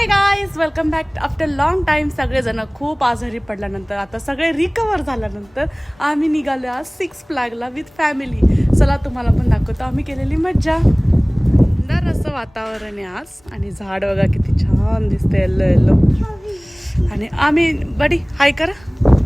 Hi guys welcome back after long time सगळेजण खूप आजारी पडल्यानंतर आता सगळे रिकवर झाल्यानंतर आम्ही निघालो आज सिक्स फ्लॅगला विथ फॅमिली चला तुम्हाला पण दाखवतो. आम्ही केलेली मज्जा. सुंदर असं वातावरण आहे आज. आणि झाड बघा किती छान दिसते येल्लो येल्लो. आणि आम्ही बडी हाय करा.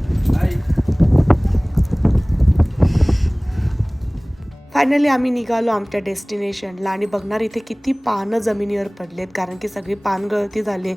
फायनली आम्ही निघालो आमच्या डेस्टिनेशनला आणि बघणार इथे किती पानं जमिनीवर पडलेत कारण की सगळी पानगळती झाली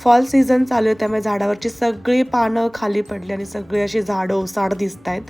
फॉल सीझन चालू आहे त्यामुळे झाडावरची सगळी पानं खाली पडली आणि सगळी अशी झाडं ओसाड दिसत आहेत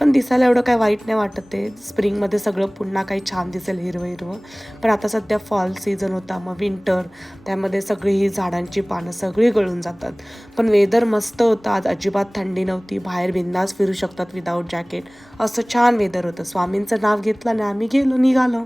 पण दिसायला एवढं काही वाईट नाही वाटत ते. स्प्रिंगमध्ये सगळं पुन्हा काही छान दिसेल हिरवं हिरवं. पण आता सध्या फॉल सीझन होता मग विंटर त्यामध्ये सगळी ही झाडांची पानं सगळी गळून जातात. पण वेदर मस्त होतं आज अजिबात थंडी नव्हती बाहेर बिंदास फिरू शकतात विदाऊट जॅकेट. असं छान वेदर होतं. स्वामींचं नाव घेतलं आणि आम्ही गेलो निघालो.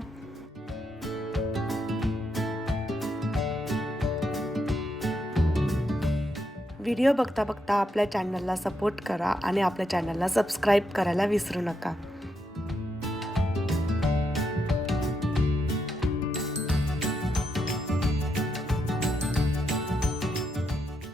व्हिडिओ बघता बघता आपल्या चॅनलला सपोर्ट करा आणि आपल्या चॅनलला सबस्क्राईब करायला विसरू नका.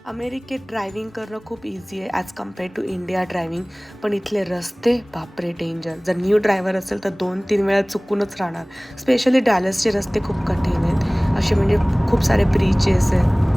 अमेरिकेत ड्रायव्हिंग करणं खूप इझी आहे as compare to India driving पण इथले रस्ते बापरे डेंजर जर न्यू ड्रायव्हर असेल तर दोन तीन वेळा चुकूनच राहणार. स्पेशली डॅलसचे रस्ते खूप कठीण आहेत. असे म्हणजे खूप सारे ब्रिजेस आहेत.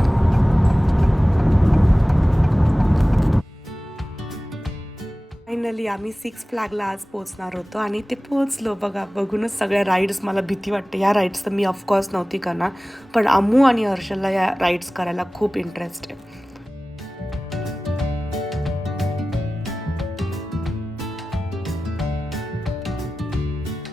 फायनली आम्ही सिक्स फ्लॅगला आज पोहोचणार होतो आणि ते पोहोचलो बघा बघूनच सगळ्या राईड्स मला भीती वाटते. या राईड्स तर मी ऑफकोर्स नव्हती करणार पण अमू आणि हर्षलला या राईड्स करायला खूप इंटरेस्ट आहे.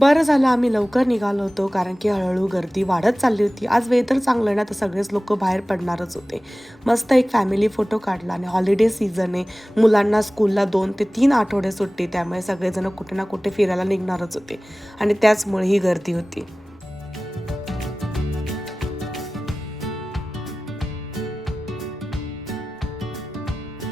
बरं झालं आम्ही लवकर निघालो होतो कारण की हळूहळू गर्दी वाढत चालली होती. आज वेदर चांगलं आहे ना तर सगळेच लोक बाहेर पडणारच होते. मस्त एक फॅमिली फोटो काढला आणि हॉलिडे सीझन आहे. मुलांना स्कूलला दोन ते तीन आठवडे सुट्टी त्यामुळे सगळेजण कुठे ना कुठे फिरायला निघणारच होते. आणि त्याचमुळे ही गर्दी होती.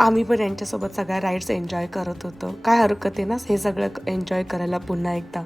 आम्ही पण यांच्यासोबत सगळ्या राईड्स एन्जॉय करत होतो. काय हरकत आहे ना हे सगळं एन्जॉय करायला पुन्हा एकदा.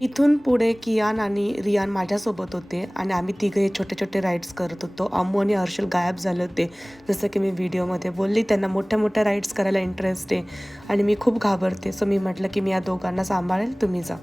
इथून पुढे कियान आणि रियान माझ्यासोबत होते आणि आम्ही तिघे छोटे छोटे राईड्स करत होतो. अम्मू आणि हर्षल गायब झाले होते. जसं की मी व्हिडिओमध्ये बोलली त्यांना मोठ्या मोठ्या राईड्स करायला इंटरेस्ट आहे आणि मी खूप घाबरते. सो मी म्हटलं की मी या दोघांना सांभाळेल तुम्ही जा.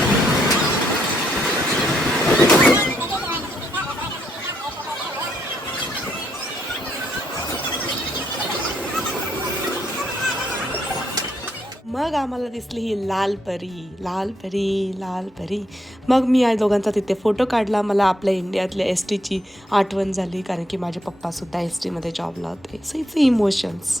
मग आम्हाला दिसली ही लाल परी लाल परी लाल परी. मग मी या दोघांचा तिथे फोटो काढला. मला आपल्या इंडियातल्या एस टीची आठवण झाली कारण की माझे पप्पासुद्धा एस टीमध्ये जॉबला होते. सो इट्स इमोशन्स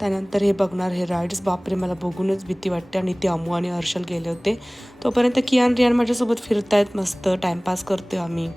त्यानंतर हे बघणार हे राईड्स बापरे मला बघूनच भीती वाटते. आणि ते अमू आणि हर्षल गेले होते. तोपर्यंत कियान रियान माझ्यासोबत फिरतायत. मस्त टाइमपास करतोय आम्ही.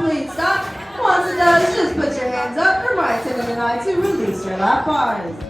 Please. Stop. Once it does, just put your hands up for my attendant and I to release your lap bars.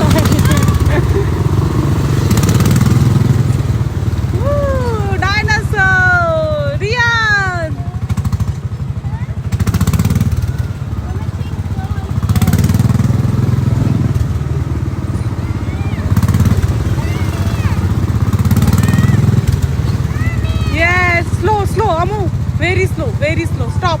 Very slow stop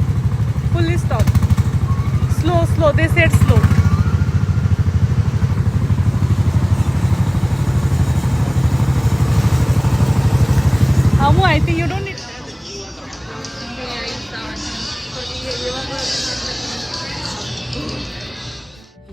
fully stop slow slow they said slow Amu, I think you don't need.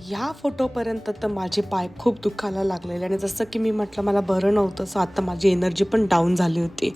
ह्या फोटोपर्यंत तर माझे पाय खूप दुखायला लागलेले आणि जसं की मी म्हटलं मला बरं नव्हतं. सो आता माझी एनर्जी पण डाऊन झाली होती.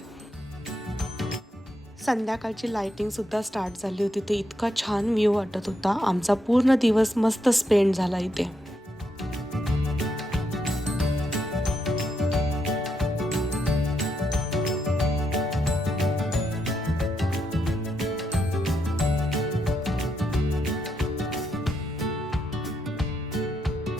संध्याकाळची लायटिंगसुद्धा स्टार्ट झाली होती. ते इतका छान व्ह्यू वाटत होता. आमचा पूर्ण दिवस मस्त स्पेंड झाला इथे.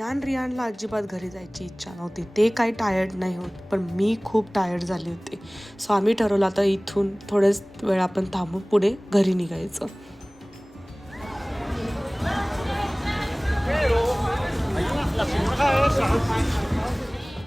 रियान रियानला अजिबात घरी जायची इच्छा नव्हती. ते काही टायर्ड नाही होत पण मी खूप टायर्ड झाली होते. सो आम्ही ठरवलं आता इथून थोड्याच वेळ आपण थांबून पुढे घरी निघायचं.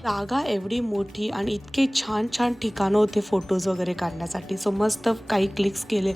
जागा एवढी मोठी आणि इतके छान छान ठिकाणं होते फोटोज वगैरे काढण्यासाठी. सो मस्त काही क्लिक्स केले.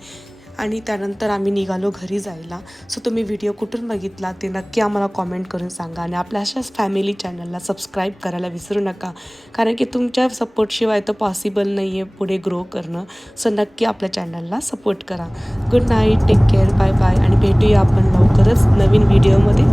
आणि त्यानंतर आम्ही निघालो घरी जायला. सो तुम्ही व्हिडिओ कुठून बघितला ते नक्की आम्हाला कॉमेंट करून सांगा आणि आपल्या अशाच फॅमिली चॅनलला सबस्क्राईब करायला विसरू नका. कारण की तुमच्या सपोर्टशिवाय तर पॉसिबल नाही आहे पुढे ग्रो करणं. सो नक्की आपल्या चॅनलला सपोर्ट करा. Good night take care bye bye आणि भेटूया आपण लवकरच नवीन व्हिडिओमध्ये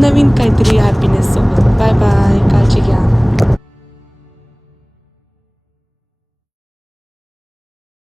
नवीन काहीतरी हॅपीनेससोबत बाय बाय काळजी घ्या.